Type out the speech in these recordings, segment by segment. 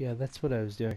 Yeah, that's what I was doing.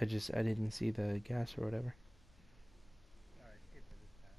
I just I didn't see the gas or whatever. Alright, skip it this time.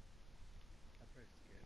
I pressed skip.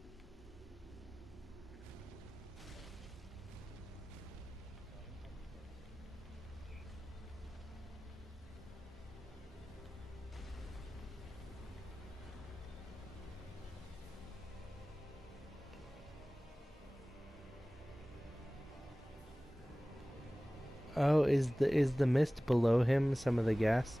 Oh, is the is the mist below him some of the gas?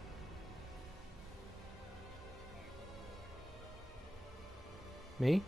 Me?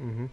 Mm-hmm.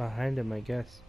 Behind him, I guess.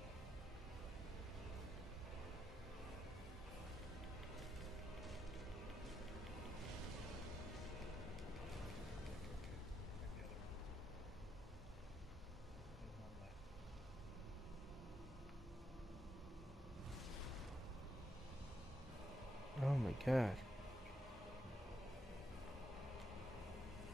Oh my god.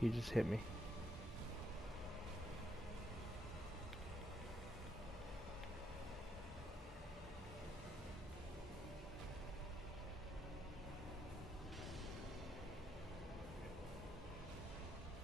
He just hit me.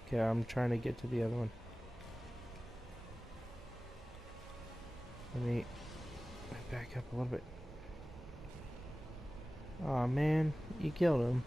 Okay, I'm trying to get to the other one. Let me back up a little bit. Aw man, you killed him.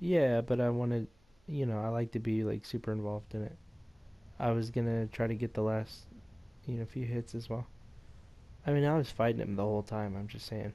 Yeah, but I wanted, you know, I like to be like super involved in it. I was gonna try to get the last, you know, few hits as well. I mean, I was fighting him the whole time. I'm just saying.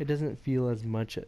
It doesn't feel as much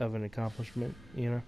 of an accomplishment, you know.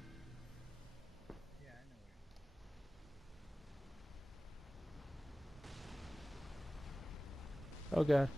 Oh god,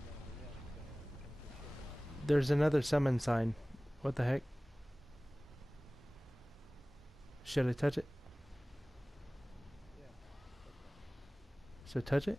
there's another summon sign. What the heck? Should I touch it? Yeah. So touch it?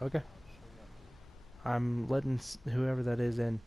Okay. I'm letting whoever that is in.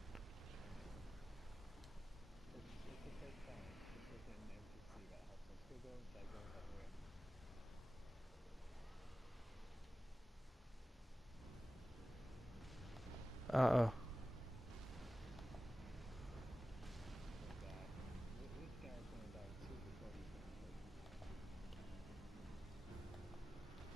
Uh oh.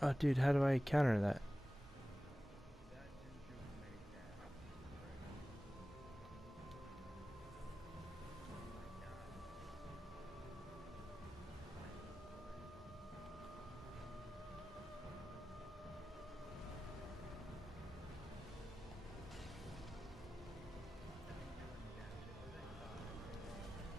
Oh, dude, how do I counter that?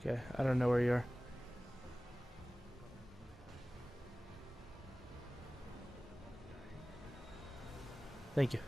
Okay, I don't know where you are. Thank you.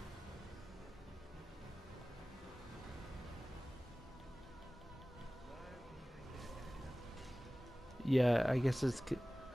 Yeah, I guess it's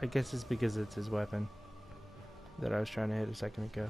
I guess it's because it's his weapon that I was trying to hit a second ago.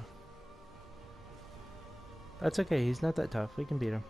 That's okay. He's not that tough. We can beat him.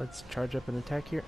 Let's charge up an attack here.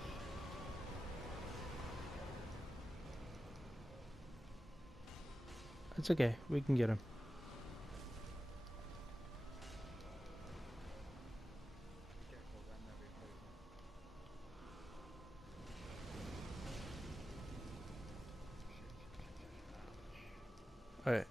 It's okay. We can get him. Alright.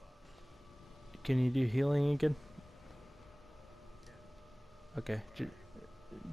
Can you do healing again? Okay.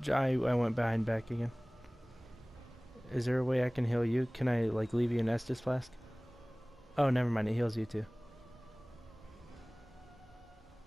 I, I went behind back again. Is there a way I can heal you? Can I, like, leave you an Estus flask? Oh, never mind. It heals you too.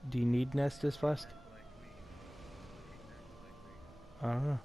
Do you need an Estus flask? I don't know.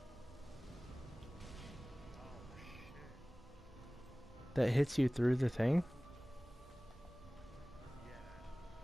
That hits you through the thing?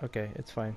Okay, it's fine.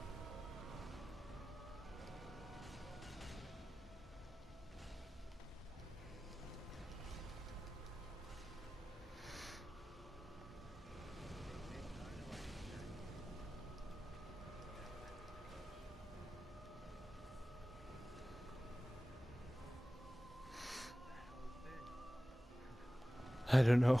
I don't know.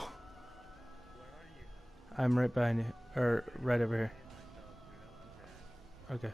I'm right behind you. Or right over here. Okay.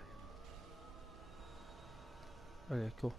Okay, cool.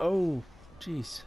Oh, jeez.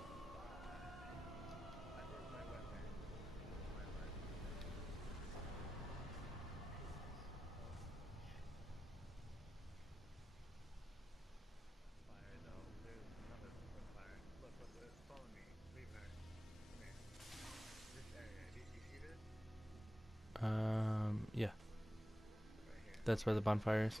That's where the bonfire is.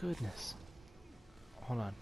Goodness. Hold on.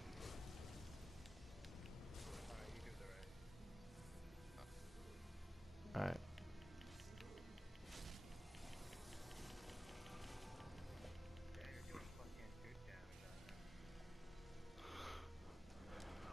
Alright.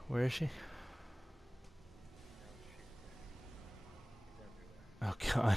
Where is she? Oh god.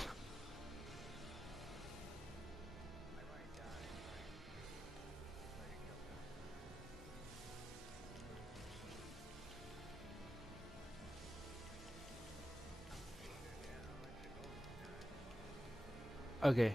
Okay.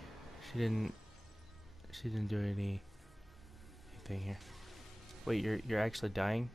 She didn't she didn't do any anything here. Wait, you're you're actually dying?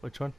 Which one?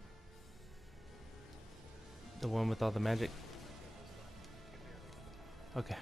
The one with all the magic? Okay.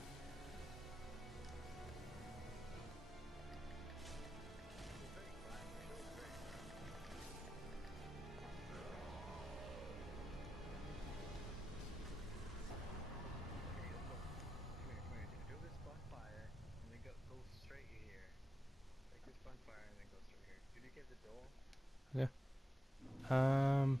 Um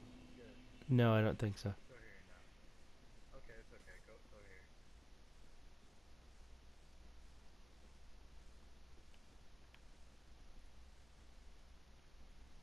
no, I don't think so.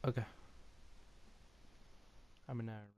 Okay. I'm an hour.